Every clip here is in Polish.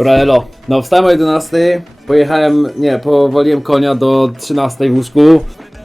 Dobra, elo. No, wstałem o 11, pojechałem, nie, powoliłem konia do 13 w łóżku.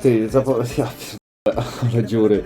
Ty, zapo... Ja ale dziury.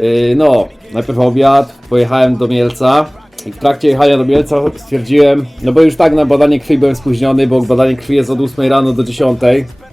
Yy, no, najpierw obiad, pojechałem do Mielca. I w trakcie jechania do Mielca stwierdziłem, no bo już tak na badanie krwi byłem spóźniony, bo badanie krwi jest od 8 rano do 10,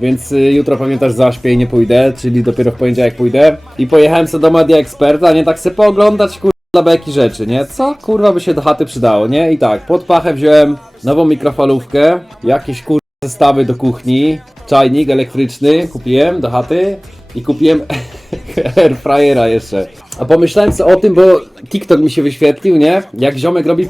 więc y, jutro pewnie też zaśpię i nie pójdę, czyli dopiero w poniedziałek pójdę. I pojechałem sobie do Media Experta, nie tak sobie pooglądać, kur dla beki rzeczy, nie? Co kurwa by się do chaty przydało, nie? I tak, pod pachę wziąłem nową mikrofalówkę, jakieś kur... zestawy do kuchni, czajnik elektryczny kupiłem do chaty i kupiłem airfryera jeszcze. A pomyślałem sobie o tym, bo TikTok mi się wyświetlił, nie? Jak ziomek robi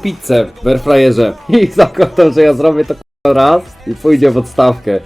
pizzę w airfryerze. I zakładam, że ja zrobię to kurwa raz i pójdzie w odstawkę.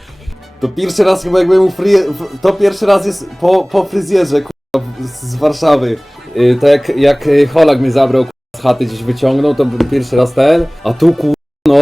To pierwszy raz chyba jakby mu frie... To pierwszy raz jest po, po fryzjerze, kurwa, z- Warszawy. Yy, to jak, jak y, Holak mnie zabrał z chaty gdzieś wyciągnął, to był pierwszy raz ten. A tu kurwa, no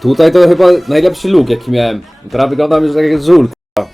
tutaj to chyba najlepszy look jaki miałem. Teraz wyglądam już tak jak żul, kurwa.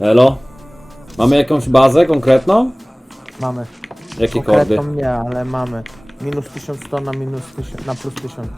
Elo? Mamy jakąś bazę konkretną? Mamy. Jakie kordy? Konkretną nie, ale mamy. Minus 1100 na minus 1000, na plus 1000.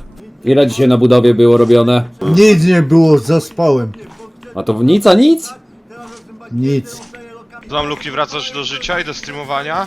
Ile dzisiaj na budowie było robione? Nic nie było, zaspałem. A to nic, a nic? Nic. Tam Luki wracasz do życia i do streamowania?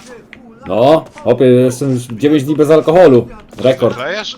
No, chłopie, jestem już 9 dni bez alkoholu. Rekord. Klejesz?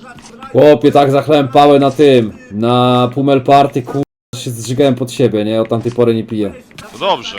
Chłopie, tak zachlałem pałę na tym, na Pumel Party, kur... się zżygałem pod siebie, nie? Od tamtej pory nie piję. To dobrze.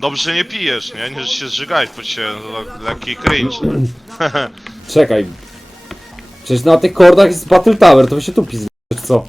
Dobrze, że nie pijesz, nie? Nie, że się zżygałeś pod siebie, to lekki cringe. Czekaj. Przecież na tych kordach jest Battle Tower, to wy się tu pizd... co?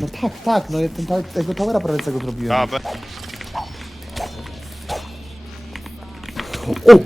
No tak, tak, no ja ten, ta- tego towera prawie całego zrobiłem. A, be... O!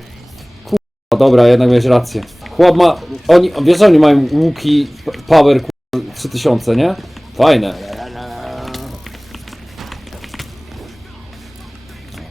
Kurwa, dobra, jednak miałeś rację. Chłop ma... Oni... Wiesz, że oni mają łuki power, kurwa, 3000, nie? Fajne.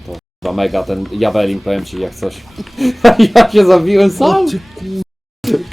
To chyba mega ten Javelin, powiem ci, jak coś. ja się zabiłem sam.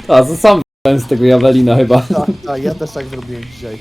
A, sam byłem z tego Javelina chyba. Tak, tak, ja też tak zrobiłem dzisiaj.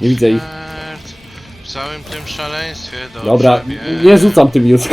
Nie widzę ich. W całym tym szaleństwie do Dobra, nie rzucam tym już,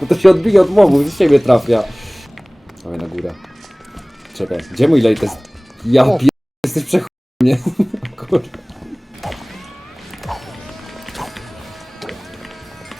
bo to się odbija od mowu, z siebie trafia. Dawaj na górę. Czekaj, gdzie mój lejt jest? Ja O. pier... jesteś przech... nie? Kurwa.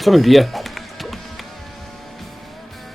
Co mi bije?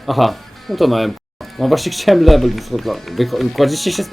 Aha, no to miałem. No właśnie chciałem level Kładziecie się...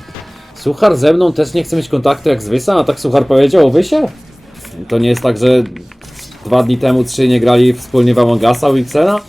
Suchar ze mną też nie chce mieć kontaktu jak z Wysem, a tak Suchar powiedział o Wysie? To nie jest tak, że dwa dni temu trzy nie grali wspólnie w Among Usa u Xena?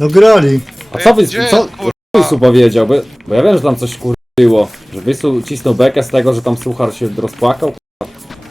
No grali. A co wy, Gdzie co jest, kurwa? Wysu powiedział? Bo, bo ja wiem, że tam coś kur... było. Że Wysu cisnął bekę z tego, że tam Suchar się rozpłakał.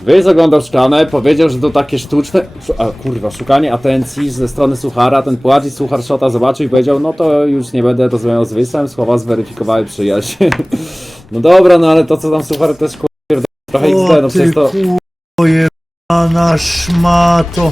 Wys oglądał szklanę, powiedział, że to takie sztuczne, szu- a kurwa, szukanie atencji ze strony Suchara, ten płacz i Suchar Szota zobaczył i powiedział, no to już nie będę rozmawiał z Wysem, słowa zweryfikowały przyjaźń. no dobra, no ale to co tam Suchar też kur... trochę XD, no O przecież to... kurwa szmato.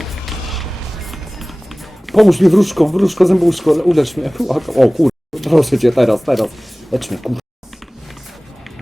Pomóż mi wróżko, wróżko, zębuszko, ulecz mnie. O kur... proszę cię, teraz, teraz. Lecz mnie, kur...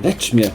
Lecz mnie.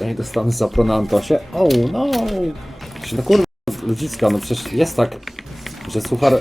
Ja nie dostanę za pronantosie. O no. Się no kurwa, ludziska, no przecież jest tak, że Suchar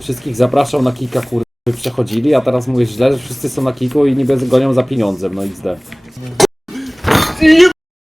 wszystkich zapraszał na kilka kur... by przechodzili, a teraz mówisz źle, że wszyscy są na kiku i niby gonią za pieniądzem, no XD.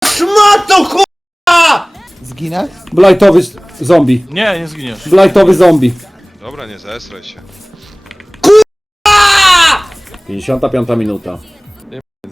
Szmato kurwa! Zginę? Blightowy zombie. Nie, nie zginiesz. Blightowy zombie. Dobra, nie zesraj się. 55 minuta.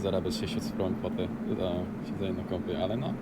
zarabiać 600 sprawą kwotę za siedzenie na kompie, ale no.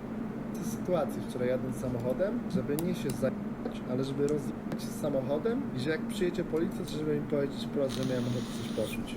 sytuacji wczoraj jadąc samochodem, żeby nie się zajebać, ale żeby rozjechać się samochodem i że jak przyjedzie policja, to żeby im powiedzieć wprost, że miałem ochotę coś poczuć.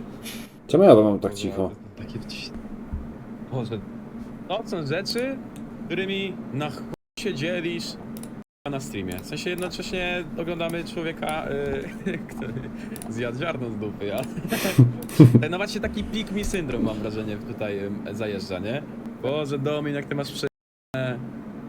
Czemu ja mam tak cicho? Takie wci- Boże, to są rzeczy, którymi na chuj się dzielisz na streamie. W sensie jednocześnie oglądamy człowieka, y, który zjadł ziarno z dupy, ale... no właśnie taki pick me syndrom mam wrażenie tutaj zajeżdża, nie? Boże Domin, jak ty masz prze...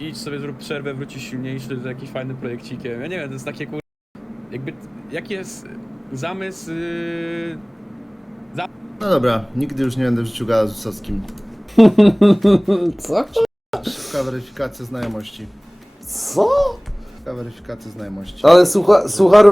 Idź sobie, zrób przerwę, wrócisz silniejszy z jakimś fajnym projekcikiem. Ja nie wiem, to jest takie kur... Jakby, jaki jest zamysł... y, No dobra, nigdy już nie będę w życiu gadał z Wysockim. Co? Szybka weryfikacja znajomości. Co? Szybka weryfikacja znajomości. Ale słucha, Suchar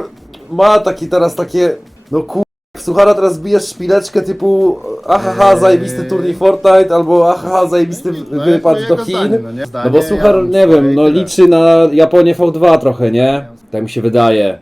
ma taki teraz takie, no kur... Suchara teraz bijesz szpileczkę typu ahaha, Eee. zajebisty turniej Fortnite, albo ahaha, zajebisty No, wypad jak do Chin. zdanie, no nie? No Zdanie, bo Suchar, ja nie swoje wiem, i no tyle. liczy na Japonię V2 trochę, nie? Tak mi się wydaje.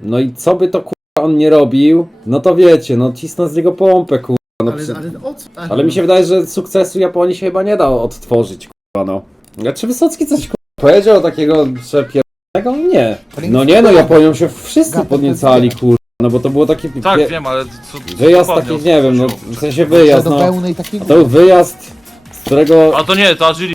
No i co by to kurwa on nie robił, no to wiecie, no cisną z niego pompę kurwa. No, Ale, ale o co? ale mi się wydaje, że sukcesu Japonii się chyba nie da odtworzyć, kurwa, no. A czy Wysocki coś powiedział takiego przepiernego? Nie. No nie, no Japonią się wszyscy podniecali, kurwa, no bo to było takie... Tak, wiem, ale co... Wyjazd dokładnie taki, co nie wiem, no chodziło? w sensie wyjazd, do no. pełnej takiej A to był wyjazd, z którego, A to nie, to Agili... z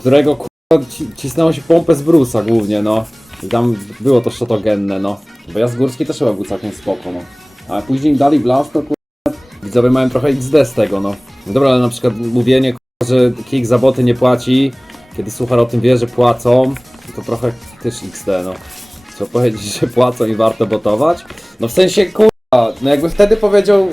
którego kurwa ci, cisnęło się pompę z Brusa głównie, no. I tam było to szotogenne, no. Wyjazd górski też chyba był całkiem spoko, no. A później dali blast, to kurwa, widzowie mają trochę XD z tego, no. No Dobra, ale na przykład mówienie, kurwa, że kick za boty nie płaci, kiedy słuchar o tym wie, że płacą, to trochę też XD, no. Trzeba powiedzieć, że płacą i warto botować. No w sensie, kurwa, no jakby wtedy powiedział,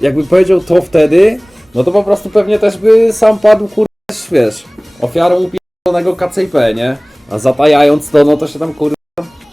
jakby powiedział to wtedy, no to po prostu pewnie też by sam padł, kurwa, wiesz, ofiarą upierdolonego KCP, nie? A zatajając to, no to się tam, kurwa,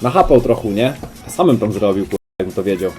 nachapał trochę, nie? A samym tam zrobił, kurwa, jakby to wiedział.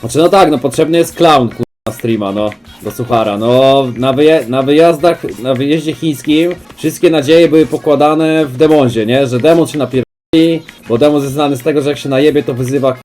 Znaczy, no tak, no potrzebny jest clown, kurwa, na streama, no, do suchara. No, na, wyje na wyjazdach, na wyjeździe chińskim wszystkie nadzieje były pokładane w demonzie, nie? Że demon się napierdoli, bo demon jest znany z tego, że jak się najebie, to wyzywa,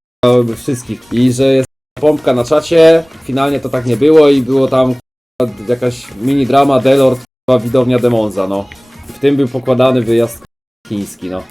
wszystkich. I że jest pompka na czacie, finalnie to tak nie było i było tam, jakaś mini drama, Delord, widownia Demonza, no. W tym był pokładany wyjazd chiński, no.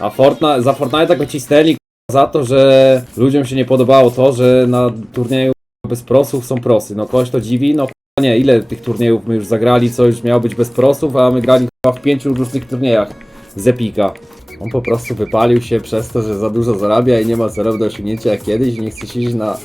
A Fortnite, za Fortnite'a go cisnęli za to, że ludziom się nie podobało to, że na turnieju bez prosów są prosy. No kogoś to dziwi, no k***a nie, ile tych turniejów my już zagrali, co już miało być bez prosów, a my grali chyba w pięciu różnych turniejach z Epika. On po prostu wypalił się przez to, że za dużo zarabia i nie ma celów do osiągnięcia jak kiedyś i nie chce siedzieć na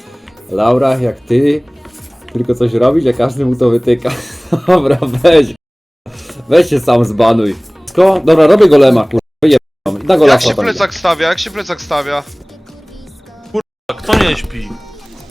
laurach jak ty, tylko coś robić, a każdy mu to wytyka. Dobra, weź. Weź się sam zbanuj. Sko? Dobra, robię golema, kurwa. Wyjebam. I na gola Jak się plecak stawia? Jak się plecak stawia? A Kto nie śpi?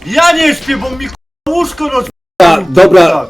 Ja nie śpię, bo mi k***a łóżko roz... A, dobra,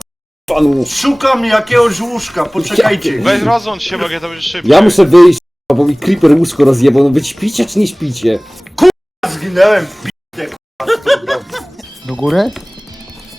panu. Szukam jakiegoś łóżka, poczekajcie. Weź rozłącz się, bo to będzie szybciej. Ja muszę wyjść, bo mi creeper łóżko rozjebał. No wy śpicie czy nie śpicie? Zginąłem. Do góry?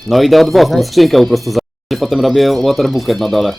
No idę od boku, skrzynkę po prostu za... Potem robię water bucket na dole.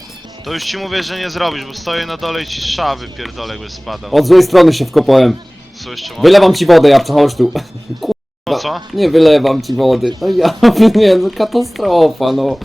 To już ci mówię, że nie zrobisz, bo stoję na dole i ci szawy pierdolę, jakby spadał. Od złej strony się wkopałem. Co jeszcze mam? Wylewam ci wodę, ja chodź tu. No co? Nie wylewam ci wody. No ja nie, no katastrofa, no.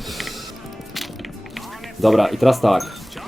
Dobra, i teraz tak.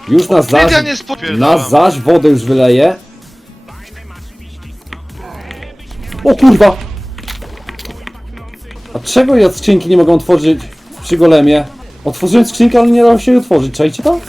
Już nas zaś, Media nie nas zaś wodę już wyleje. O kurwa! A czego ja skrzynki nie mogę otworzyć przy golemie? Otworzyłem skrzynkę, ale nie dało się jej otworzyć, czajcie to?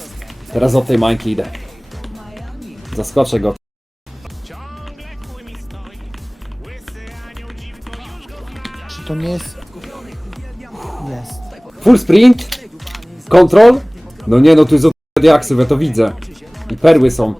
Teraz od tej mańki idę. Zaskoczę go. To nie jest... Jest. Full sprint? Control? No nie, no tu jest od diaksów, ja to widzę. I perły są.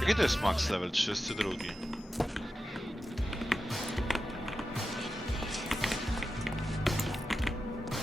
Jaki to jest max level? 32.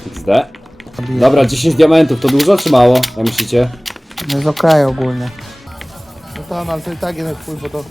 XD. Dobra, 10 diamentów, to dużo czy mało? Jak myślicie? No jest okej ogólnie. Tam, ale to i tak jeden bo to...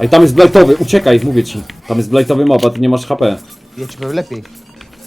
Ej, tam jest blightowy, uciekaj, mówię ci. Tam jest blightowy mob, a ty nie masz HP. Ja ci powiem lepiej.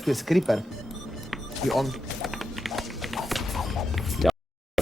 Tu jest creeper. I on...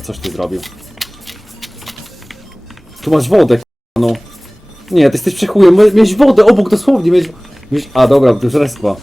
Coś ty zrobił. Tu masz wodę, k***a, no. Nie, ty jesteś przechujem, mieć wodę obok dosłownie, mieć... mieć... A dobra, to już respa.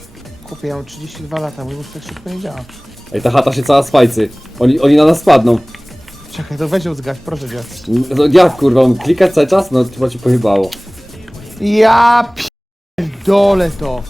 Kupię, ja mam 32 lata, mój mózg tak szybko nie działa. Ej, ta chata się cała spajcy. Oni, oni na nas spadną. Czekaj, to weź ją zgaś, proszę cię. No jak kurwa, mam klikać cały czas? No chyba ci pojebało. Ja pierdolę to.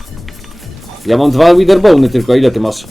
Ja mam dwa witherbony tylko, ile ty masz?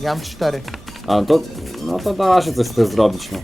Ja mam cztery. A to, no to da się coś z tym zrobić, no.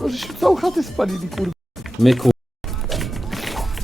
Może się całą chatę spalili, kurwa. My kur...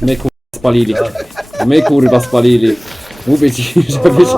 My kur... spalili. My kurwa spalili. Mówię ci, żebyś,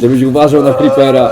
żebyś uważał na creepera.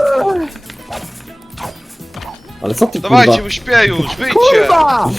Ale co ty kurwa? Dawajcie, uśpię już, wyjdźcie! Kurwa!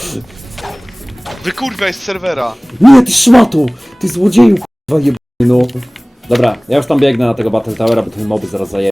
Wy kurwa jest z serwera. Nie, ty szmato! Ty złodzieju kurwa jebany, no. Dobra, ja już tam biegnę na tego Battle Towera, bo ten moby zaraz zaje.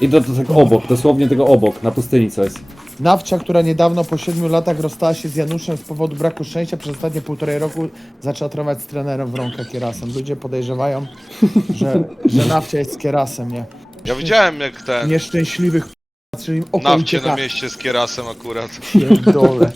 Idę do tego obok, dosłownie tego obok, na pustyni co jest. Nawcia, która niedawno po 7 latach rozstała się z Januszem z powodu braku szczęścia, przez ostatnie półtorej roku zaczęła trenować z trenerem w rąkach Kierasem. Ludzie podejrzewają, że, że Nawcia jest z Kierasem, nie? Ja widziałem jak ten Nieszczęśliwych czyli im oko nawcie ucieka. na mieście z kierasem akurat. Pierdolę.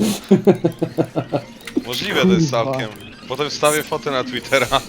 Możliwe to jest Kurwa. całkiem. Potem wstawię fotę na Twittera.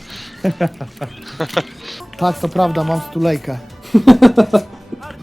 Tak, to prawda, mam stulejkę.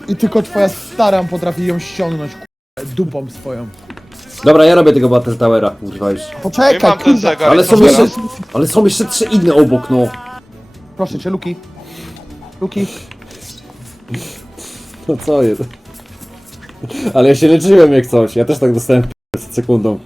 I tylko twoja stara potrafi ją ściągnąć, k***a, dupą swoją. Dobra, ja robię tego Battle Towera, kurwa już. Nie Poczekaj, mam ten kurwa. zegar. Ale są jeszcze, ale są jeszcze trzy inne obok, no. Proszę cię, Luki. Luki. No co jest? Ale ja się leczyłem jak coś, ja też tak dostałem przed sekundą.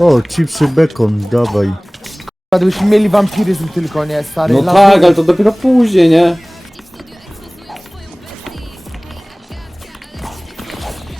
O, chipsy bacon, dawaj. Gdybyśmy mieli wampiryzm tylko, nie, stary? No Lampy- tak, ale to dopiero później, nie?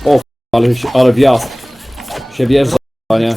O, f- ale, się- ale wjazd. Się wjeżdża, nie?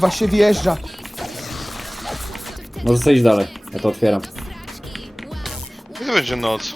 Chyba się wjeżdża. Może sobie iść dalej, ja to otwieram. Kiedy będzie noc?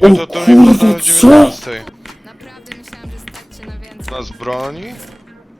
O To, to kurde, co? 19. Naprawdę myślałam, że starczy na więcej. Nas broni?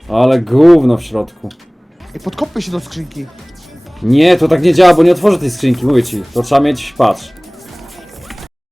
Ale gówno w środku. I podkopmy się do skrzynki. Nie, to tak nie działa, bo nie otworzę tej skrzynki, mówię ci. To trzeba mieć, patrz.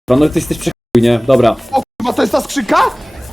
Dobra, no ty jesteś przechuj, nie? Dobra. Chyba to jest ta skrzynka?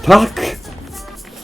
Tak!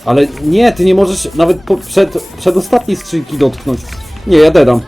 Ale nie, ty nie możesz nawet po, przed, przed ostatniej skrzynki dotknąć. Nie, ja dedam.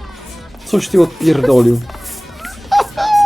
Coś ty odpierdolił.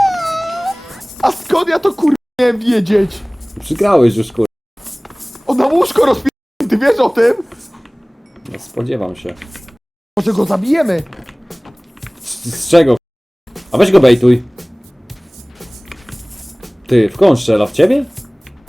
A skąd ja to kur... miałem wiedzieć? Przygrałeś już, kur... On na łóżko rozpi... Ty wiesz o tym? No, spodziewam się. Może go zabijemy? Z, z czego? A weź go bejtuj. Ty, w koń strzela w ciebie?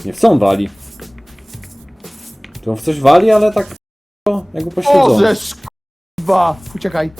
Nie, w co on wali? Czy on w coś wali, ale tak... Jakby pośledzony. Możesz, k***wa. Uciekaj.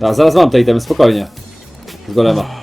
A, zaraz mam te itemy, spokojnie. Z golema.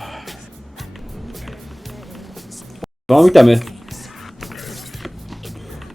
Mam itemy.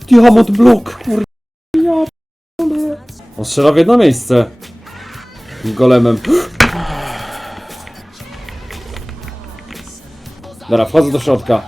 Diamond block, kurde. Ja. On strzela w jedno miejsce. Z golemem. Dobra, wchodzę do środka.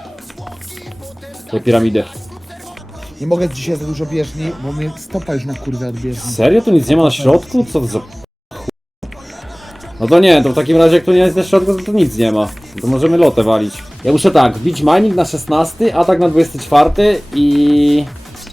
Tej piramidy. Nie mogę dzisiaj za dużo bieżni, bo mnie stopa już na kurwę od bieżni. Serio? Tu nic nie ma na środku? Co to za... No to nie, to w takim razie jak tu nie jest na środku, to nic nie ma. To możemy lotę walić. Ja muszę tak, wbić mining na 16, atak na 24 i...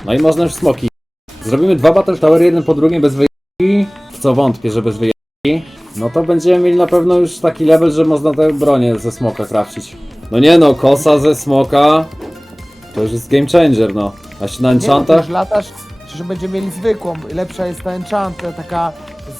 No i można już smoki. Zrobimy dwa Battle Tower, jeden po drugim bez wyjęci. W co wątpię, że bez wyjęci. No to będziemy mieli na pewno już taki level, że można te bronie ze smoka crafcić. No nie no, kosa ze smoka... To już jest game changer, no. A się na Nie, no, enchantach... już latasz, że będziemy mieli zwykłą. Lepsza jest ta enchanta, taka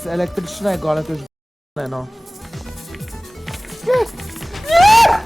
z elektrycznego, ale to już w***ne, no. Nie!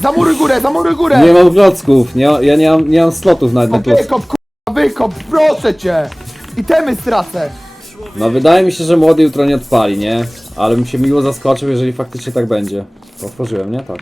Zamuruj górę, zamuruj górę! Nie mam klocków, nie, ja nie mam, nie mam slotów nawet na klocki. Wykop, kurwa, wykop, proszę cię! I temy stracę! No wydaje mi się, że młody jutro nie odpali, nie? Ale bym się miło zaskoczył, jeżeli faktycznie tak będzie. Otworzyłem, nie? Tak.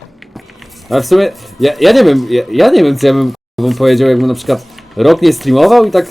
Ale w sumie, ja, ja nie wiem, ja, ja nie wiem co ja bym, bym powiedział, jakbym na przykład rok nie streamował i tak...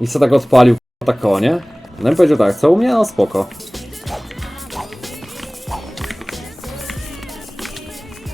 I co tak odpalił, tak koło, nie? No bym powiedział tak, co u mnie? No spoko.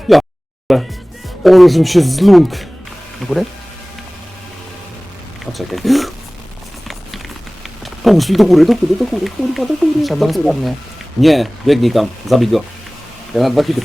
Ja. O, żebym się zląkł. Do góry? A czekaj. Pomóż mi do góry, do góry, do góry, kurwa, do góry, Trzeba do góry. Nie, biegnij tam, zabij go. Ja na dwa hity.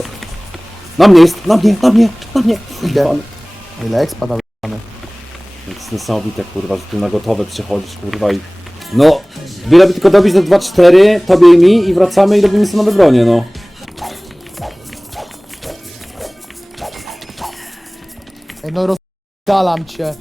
Na mnie jest, na mnie, na mnie, na mnie. Idę. Pan- Ile expa dał? To jest niesamowite, kurwa, że tu na gotowe przychodzisz, kurwa i... No, byleby tylko dobić do 2-4, tobie i mi i wracamy i robimy sobie nowe bronie, no. Ej, no rozdalam cię.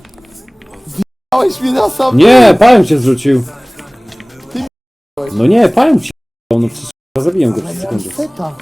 Wjechałeś mnie na sam Nie, pająk cię zrzucił. Ty No nie, pająk ci no przecież ja zabiłem go przez sekundę. seta.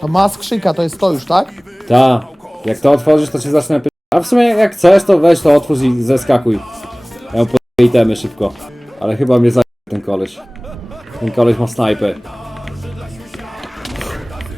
To ma skrzynka, to jest to już, tak? Ta, jak to otworzysz, to cię zacznę pytać. A w sumie jak chcesz, to weź to otwórz i zeskakuj. Ja mam po itemy szybko. Ale chyba mnie zajmie ten koleś. Ten koleś ma snajpę.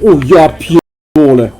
O ja pierdolę.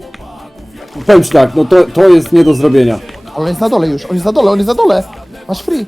Powiem ci tak, no to, to jest nie do zrobienia. Ale on jest na dole już, on jest na dole, on jest na dole. Masz free,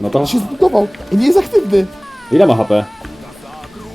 No to on się zbudował i nie jest aktywny. ile ma HP?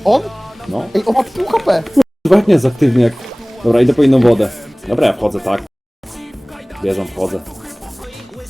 On? No. Ej, on ma pół HP. Chyba jak nie jest aktywny jak... Dobra, idę po inną wodę. Dobra, ja wchodzę, tak. Bierzą, wchodzę.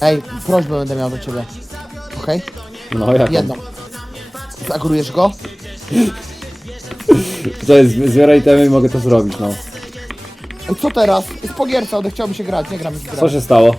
Ej, prośbę będę miał do ciebie. Okej? No jak? Jedną. Go? To jest, zbieraj temy i mogę to zrobić, no. Co teraz? Jest pogierca, chciałby się grać, nie gram grę. Co się stało?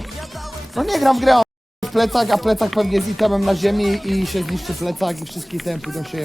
No nie gram w grę, w plecak, a plecak pewnie z itemem na ziemi i się zniszczy plecak i wszystkie itemy pójdą się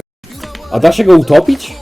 A da się go utopić?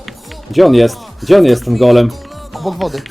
Gdzie on jest? Gdzie on jest, ten golem? obok wody.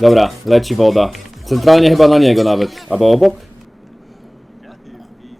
Dobra, leci woda. Centralnie chyba na niego nawet. Albo obok?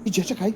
Idzie, czekaj.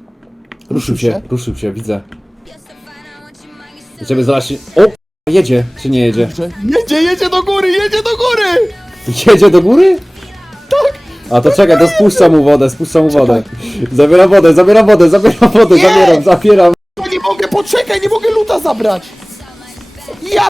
Ruszył się, ruszył się, widzę. Żeby się... O! Jedzie, czy nie jedzie? Jedzie, jedzie do góry, jedzie do góry! Jedzie do góry? Tak! A to czekaj, to spuszcza mu wodę, spuszcza mu wodę. Zabiera wodę, zabiera wodę, zabiera wodę, Nie! zabieram, zabieram. Ja nie mogę, poczekaj, nie mogę luta zabrać! Ja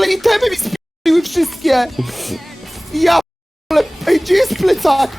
ale itemy mi spiły wszystkie! Ja ale gdzie jest plecak?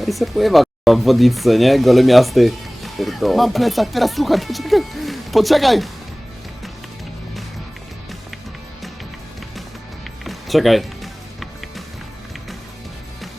No i se pływa k***a, w wodnicy, nie? Golemiasty. Pierdolę. Mam plecak, teraz słuchaj, poczekaj, poczekaj! Czekaj.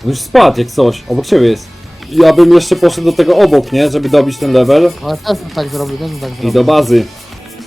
On już spadł jak coś, obok ciebie jest. Ja bym jeszcze poszedł do tego obok, nie? Żeby dobić ten level Ale też bym tak zrobił, też bym tak i zrobił. do bazy.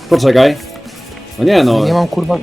Poczekaj. No nie no, Nie mam kurwa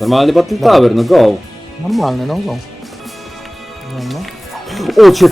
normalny Battle Tower, no go. normalny, no go. No, no. O cię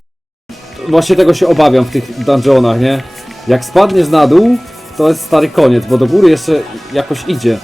Właśnie tego się obawiam w tych dungeonach, nie? Jak spadniesz na dół, to jest stary koniec, bo do góry jeszcze jakoś idzie.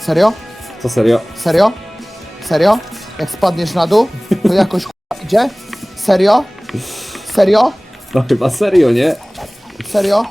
Serio? Co serio? Serio? Serio? Jak spadniesz na dół, to jakoś kurwa idzie? Serio? Serio? No chyba serio, nie? Serio?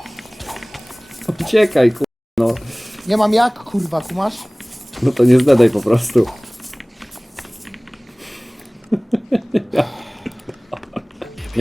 Uciekaj, ku... No. Nie mam jak, kurwa, kumasz? no to nie zdedaj po prostu.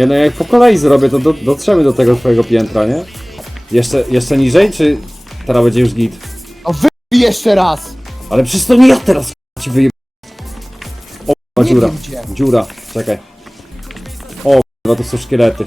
Nie no, jak po kolei zrobię, to do, dotrzemy do tego twojego piętra, nie? Jeszcze, jeszcze niżej, czy teraz będzie już git? No wy jeszcze raz! Ale przecież to nie ja teraz k***a, ci wyje... O, Nie dziura. wiem gdzie. Dziura, czekaj. O, k***a, to są szkielety.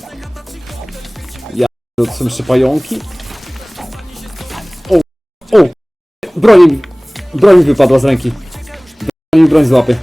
Ja, to są jeszcze pająki? O, o, broń mi, broń mi wypadła z ręki. Broń mi broń z łapy.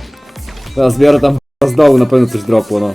Teraz biorę tam k***a, z dołu, na pewno coś dropło, no.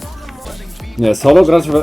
Nie, solo grać, we,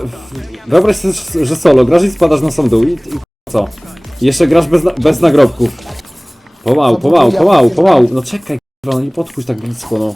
wyobraź sobie, że solo grasz i spadasz na sam dół i, i co? Jeszcze grasz bez, na, bez nagrobków. Pomału, pomału, pomału, pomału. No czekaj, k***a, no nie podchodź tak blisko, no.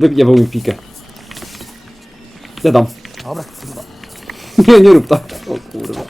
Wyjebał mi pikę. Ja dam. Dobra, kurwa. Nie, nie rób tak. O kurwa.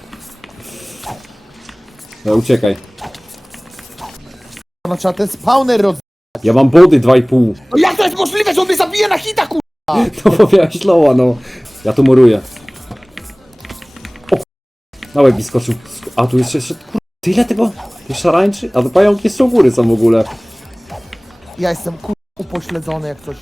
No uciekaj. No trzeba ten spawner roz... Ja mam body 2,5. No jak to jest możliwe, że on mnie zabije na hita, kurwa? No bo miałeś loła, no. Ja tu muruję. O Na łeb mi skoczył. Sk- A tu jest jeszcze... Kur... Tyle tego? Ty szarańczy? A to pająki jeszcze u góry są w ogóle. Ja jestem kurwa upośledzony jak coś.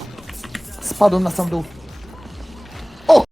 Spadłem na sam dół. O!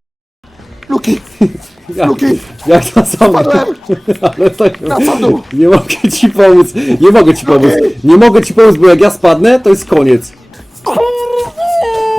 Luki! Jak, Luki! jak na sam Spadłem! Ale to Na sam dół! nie mogę ci pomóc. Nie mogę ci pomóc. Nie mogę ci pomóc, bo jak ja spadnę, to jest koniec.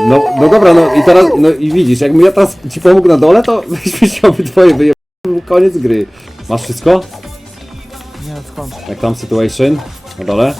No, no dobra, no i teraz, no i widzisz, jakbym ja teraz ci pomógł na dole, to byśmy się obydwoje. Był Koniec gry. Masz wszystko? Nie skąd. Jak tam situation? Na dole?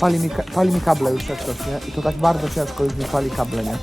Pali mi, ka- pali mi kable już jak coś, nie? I to tak bardzo ciężko już mi pali kable, nie?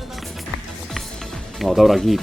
No dobra, git.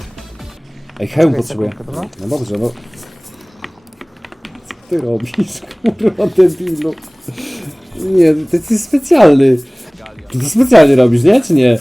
Ej, hełm Czekaj potrzebuję. sekundkę, dobra? No dobrze, no. Co ty robisz, kurwa, debilu? Nie, ty jesteś specjalny. Ty to specjalnie robisz, nie? Czy nie?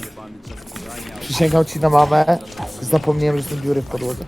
Przysięgam ci na mamę, zapomniałem, że są dziury w podłodze.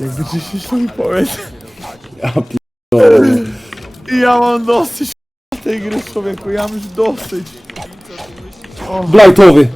Jakby ci się mi powiedz. Ja p***dolę. Ja mam dosyć tej gry, człowieku, ja mam już dosyć. Blightowy!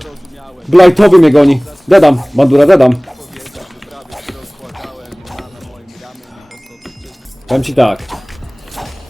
Blightowy mnie goni. Dedam, bandura, dedam. Powiem ci tak.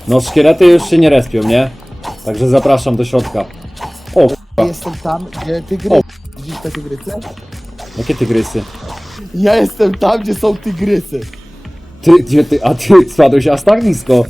No szkielety już się nie respią, nie? Także zapraszam do środka. O, k***a. Jestem tam, gdzie tygrysy. Widzisz te tygrysy? jakie tygrysy? Ja jestem tam, gdzie są tygrysy. Ty, gdzie ty, a ty spadłeś aż tak nisko?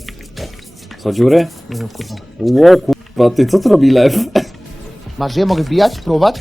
Co, dziury? Nie wiem, kurwa. Ło, kurwa, ty, co to robi lew? Masz je? Mogę bijać? Próbować?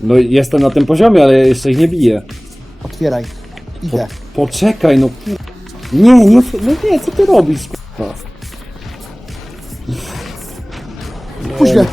No jestem na tym poziomie, ale jeszcze ich nie biję. Otwieraj. Idę. Poczekaj, no Nie, nie, no nie, co ty robisz? Puść mnie!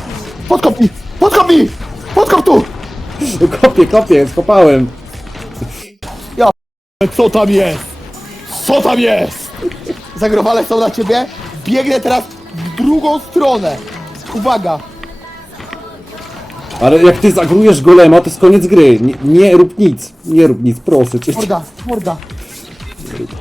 Podkop mi! Podkop mi! Podkop tu! No kopię, kopię, skopałem. Co tam jest? Co tam jest? Zagrowale są na ciebie. Biegnę teraz w drugą stronę. Uwaga! Ale jak ty zagrujesz golema, to jest koniec gry. Nie, nie rób nic, nie rób nic, proszę cię. Morda, morda.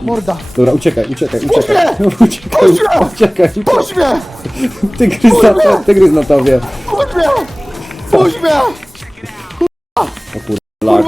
Morda. Dobra, uciekaj, uciekaj, uciekaj. Uciekaj, mnie! uciekaj, Puść mnie! Tygrys na, to, tygrys na tobie. Puść mnie! Puść mnie! Lak.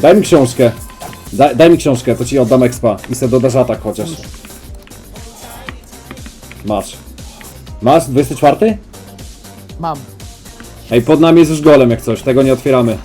Daj mi książkę. Daj, daj mi książkę, to ci oddam expa. I se dodasz atak chociaż. Masz. Masz? 24? Mam. Ej, pod nami jest już golem jak coś, tego nie otwieramy.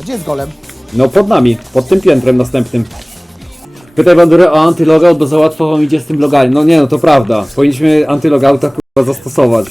A gdzie jest golem? No pod nami, pod tym piętrem następnym. Pytaj Bandurę o antylogout, bo za łatwo wam idzie z tym loganiem. No nie, no to prawda. Powinniśmy antylogouta kurwa zastosować.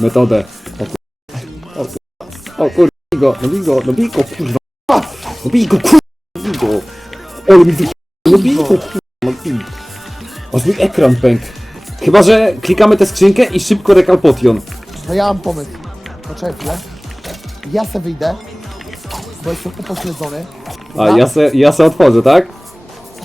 Metodę. O kurwa. O kurwa. O kurwa. bij go, no bij go, no bij go, kurwa. No bij go, kurwa. No bij go. Ale mi. No bij go, kurwa. No bij. Aż mi ekran pękł. Chyba, że klikamy tę skrzynkę i szybko rekalpotion. No ja mam pomysł. Poczekaj. Ja se wyjdę. Bo jestem upośledzony. A ja se, ja se otworzę, tak?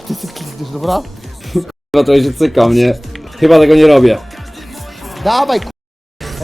Ty sobie klikniesz, dobra? No to się cyka mnie. Chyba tego nie robię. Dawaj, k***.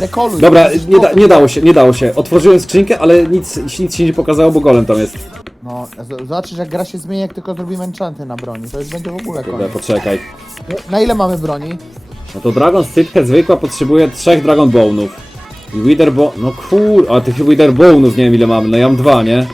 Rekoluj. Dobra, nie, da, nie dało się, nie dało się. Otworzyłem skrzynkę, ale nic, nic się nie pokazało, bo golem tam jest. No, z- zobaczysz jak gra się zmieni, jak tylko zrobimy enchanty na broni. To już będzie w ogóle Kurde, koniec. poczekaj. Na ile mamy broni? No to Dragon Sypkę zwykła potrzebuje trzech Dragon Bone'ów. I Wither Bo... No kur... A tych Wither Bone'ów nie wiem ile mamy, no ja mam dwa, nie?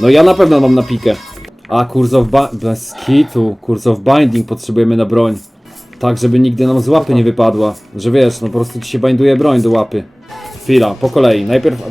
No ja na pewno mam na pikę. A Curse of Ba... Bez kitu. Curse of Binding potrzebujemy na broń. Tak, żeby nigdy nam z łapy nie wypadła. Że wiesz, no po prostu ci się binduje broń do łapy. Chwila, po kolei. Najpierw e,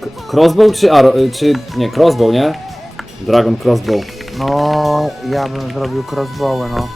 k- crossbow czy arrow... e, czy... nie, crossbow, nie? Dragon crossbow. No, ja bym zrobił crossbowy, no.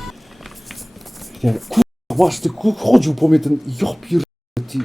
Nie, kurwa, masz ty kur- chodził po mnie ten. Ja pier... ty.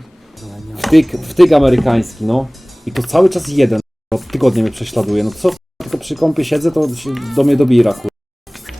Wtyk, wtyk amerykański, no. I to cały czas jeden. Od tygodnia mnie prześladuje. No co? Tylko przy kąpie siedzę, to się do mnie dobira, kur...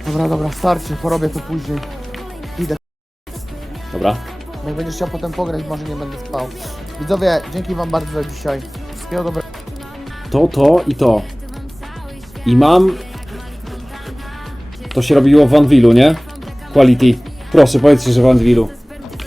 Dobra, dobra, starczy, porobię to później. Idę. Dobra. Jak będziesz chciał potem pograć, może nie będę spał. Widzowie, dzięki wam bardzo za dzisiaj. Wszystkiego dobrego. To, to i to. I mam... To się robiło w Anvilu, nie? Quality. Proszę, powiedzcie, że w Anvilu.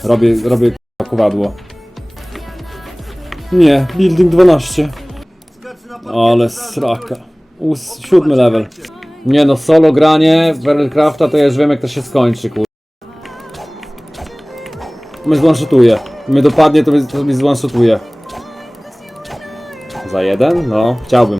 Robię, robię k***a, kowadło. Nie, Building 12. Ale sraka. Ós, siódmy level. Nie no, solo granie w Worldcrafta to ja już wiem jak to się skończy, kur... Mnie zwanshootuje. Mnie dopadnie, to mnie, to mnie zwanshootuje. Za jeden? No, chciałbym.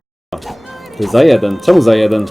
Jest za jeden. Czemu za jeden?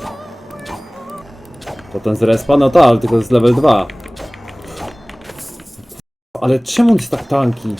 To ten z respa? No tak, ale tylko jest level 2. Ale czemu on jest tak tanki?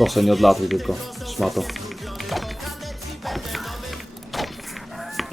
Proszę, nie odlatuj tylko, szmato.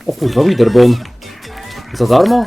O kurwa, Witherbone. Za darmo?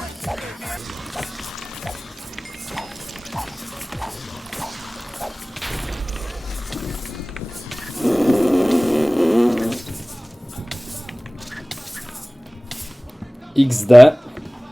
XD.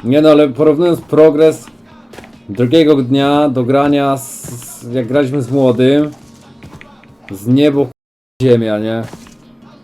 Nie no, ale porównując progres drugiego dnia do grania z, jak graliśmy z młodym z niebo ziemia, nie?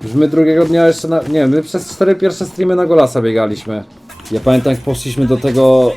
Już my drugiego dnia jeszcze na, nie my przez cztery pierwsze streamy na Golasa biegaliśmy. Ja pamiętam jak poszliśmy do tego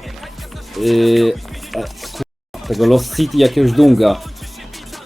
yy, e, tego Lost City jakiegoś dunga.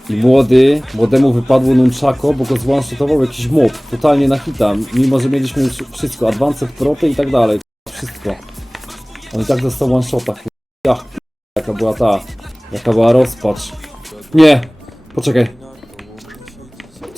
I młody, młodemu wypadło nunchako, bo go zwanshotował jakiś mob, totalnie na hita, mimo że mieliśmy już wszystko, advanced proty i tak dalej, wszystko. On i tak dostał one shota, jaka była ta, jaka była rozpacz. Nie, poczekaj.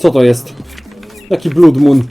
Co to jest? Jaki Blood Moon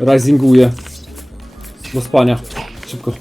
risinguje. Do spania. Szybko.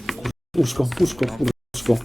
Łóżko, łóżko, łóżko.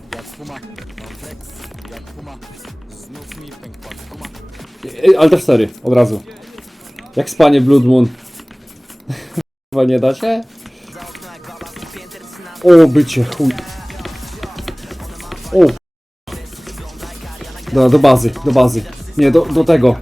Ej, Alter 4, od razu. Jak spanie Blood Moon. Chyba nie da się? O, bycie, chuj. O. Dobra, do bazy, do bazy. Nie, do, do tego.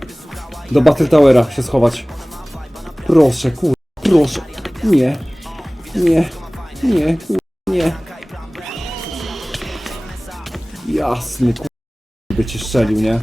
Do Battle Towera się schować. Proszę, kur... Proszę. Nie. Nie. Nie, kur... Nie. Jasny, kur... By cię strzelił, nie?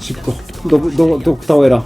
Szybko. Do, do, do Towera.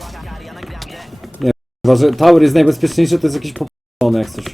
Nie, chyba, że Tower jest najbezpieczniejszy, to jest jakieś poprzednie jak coś.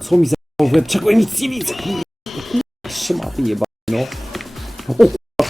Co mi za łeb? Czego ja nic nie widzę? kur- Szmaty jeba, no. O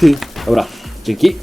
ty. Dobra, dzięki.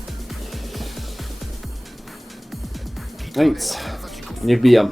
No nic. Nie wbijam.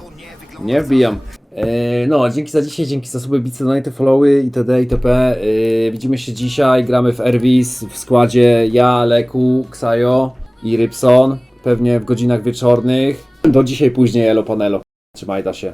Nie wbijam. Eee, no, dzięki za dzisiaj, dzięki za suby, bice, donate, followy itd. itp. Eee, widzimy się dzisiaj, gramy w Ervis w składzie ja, Leku, Ksajo i Rybson. Pewnie w godzinach wieczornych. Do dzisiaj później Elo Panelo. Trzymajta się.